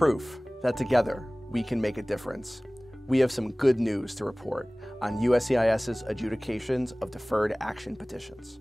proof that together we can make a difference, we have some good news to report on USCIS's adjudications of deferred action petitions.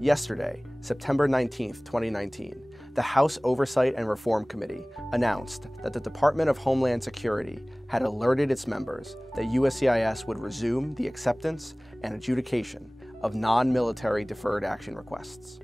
Yesterday, September 19, 2019, the House Oversight and Reform Committee announced that the Department of Homeland Security had alerted its members that USCIS would resume the acceptance and adjudication of non-military deferred action requests.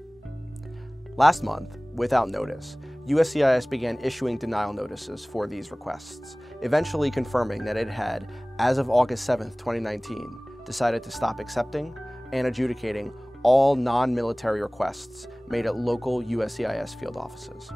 Last month, without notice, USCIS began issuing denial notices for these requests, eventually confirming that it had, as of August 7, 2019, decided to stop accepting and adjudicating all non-military requests made at local USCIS field offices.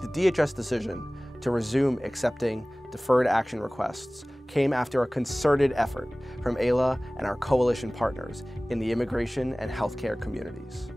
The DHS decision to resume accepting deferred action requests came after a concerted effort from AILA and our coalition partners in the immigration and healthcare communities,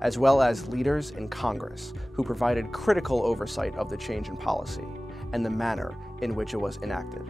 as well as leaders in Congress who provided critical oversight of the change in policy and the manner in which it was enacted.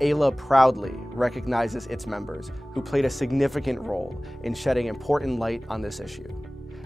AILA proudly recognizes its members who played a significant role in shedding important light on this issue,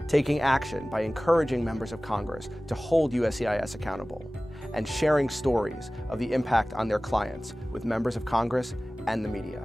taking action by encouraging members of Congress to hold USCIS accountable, and sharing stories of the impact on their clients with members of Congress and the media.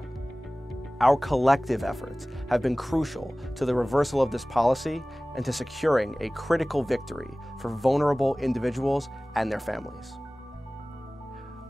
Our collective efforts have been crucial to the reversal of this policy and to securing a critical victory for vulnerable individuals and their families.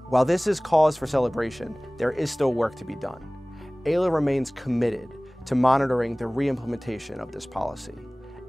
While this is cause for celebration, there is still work to be done. AILA remains committed to monitoring the reimplementation of this policy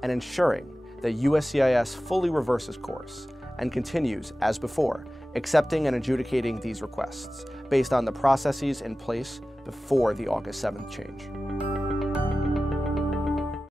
and ensuring that USCIS fully reverses course and continues, as before, accepting and adjudicating these requests based on the processes in place before the August 7th change.